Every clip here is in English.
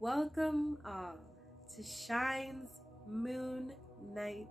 Welcome all to Shine's Moon Night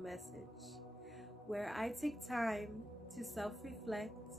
Message, where I take time to self reflect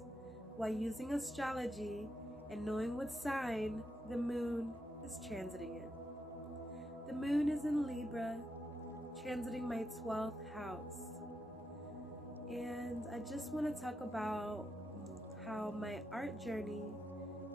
while using astrology and knowing what sign the moon is transiting in. The moon is in Libra, transiting my 12th house. And I just want to talk about how my art journey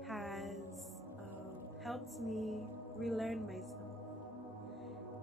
has um, helped me relearn myself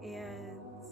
and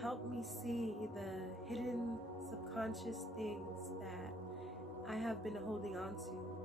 help me see the hidden subconscious things that I have been holding on to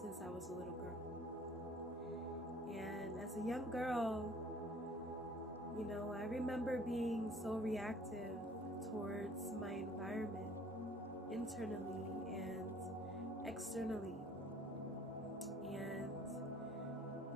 since I was a little girl. And as a young girl, you know, I remember being so reactive towards my environment internally and externally.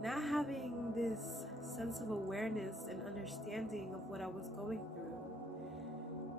Not having this sense of awareness and understanding of what I was going through.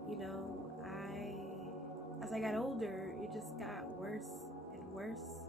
You know, I, as I got older, it just got worse and worse.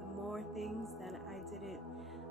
The more things that I didn't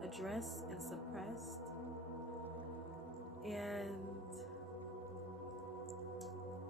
address and suppressed. And,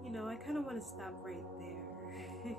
you know, I kind of want to stop right there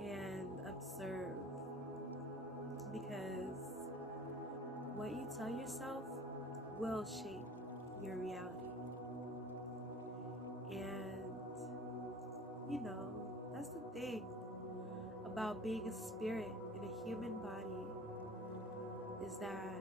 and observe what you tell yourself will shape your reality. And, you know, that's the thing about being a spirit in a human body is that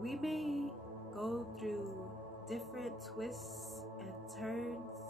we may go through different twists and turns,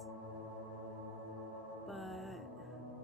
but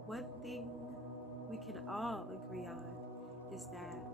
one thing we can all agree on is that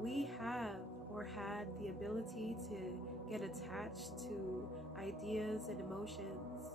we have or had the ability to get attached to ideas and emotions.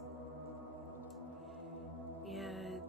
And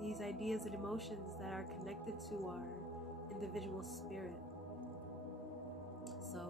these ideas and emotions that are connected to our individual spirit. So,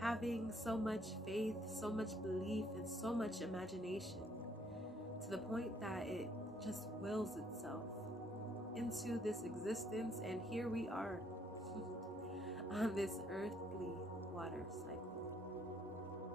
having so much faith, so much belief, and so much imagination to the point that it just wills itself into this existence, and here we are on this earthly water cycle.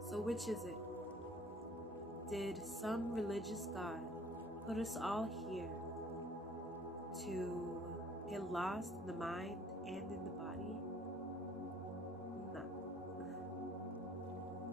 So, which is it? Did some religious God put us all here to get lost in the mind and in the body? No.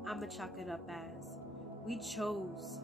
I'm going to chalk it up as we chose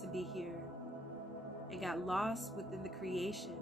to be here and got lost within the creation,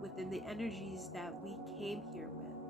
within the energies that we came here with.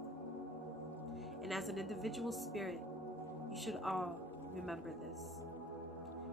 And as an individual spirit, you should all remember this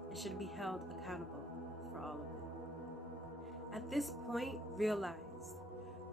and should be held accountable for all of it. At this point, realize,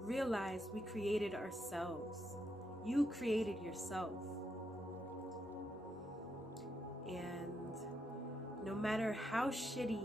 realize we created ourselves. You created yourself. And no matter how shitty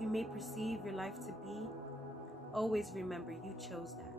you may perceive your life to be, always remember you chose that.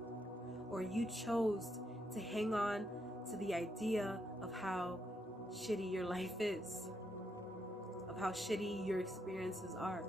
Or you chose to hang on to the idea of how shitty your life is, of how shitty your experiences are.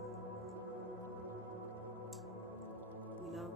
You know,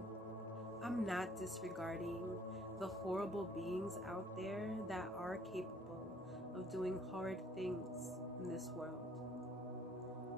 I'm not disregarding the horrible beings out there that are capable of doing hard things in this world.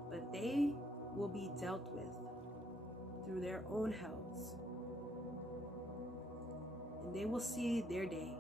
But they will be dealt with through their own hells. And they will see their day.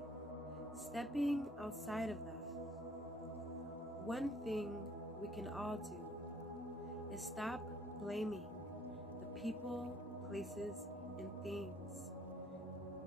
Stepping outside of that, one thing we can all do is stop blaming the people, places, and things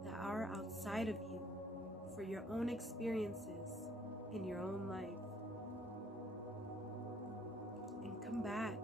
that are outside of you for your own experiences in your own life. And come back.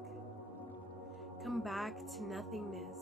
Come back to nothingness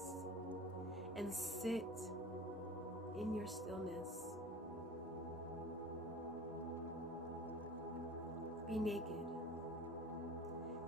and sit in your stillness. Be naked.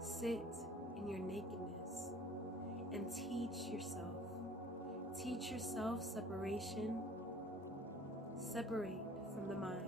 Sit in your nakedness and teach yourself. Teach yourself separation. Separate from the mind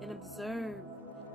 and observe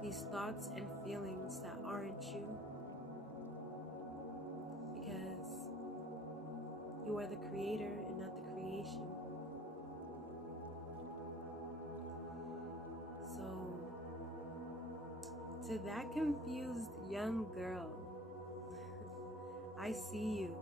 these thoughts and feelings that aren't you. Because you are the creator and not the creation. To that confused young girl, I see you.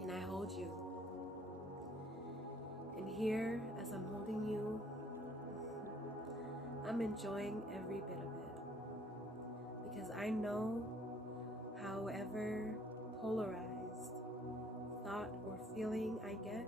And I hold you. And here, as I'm holding you, I'm enjoying every bit of it. Because I know, however polarized thought or feeling I get,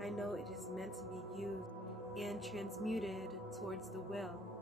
I know it is meant to be used and transmuted towards the will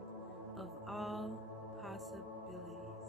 of all possibilities.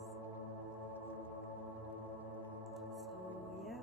So, yeah.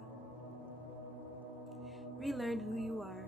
Relearn who you are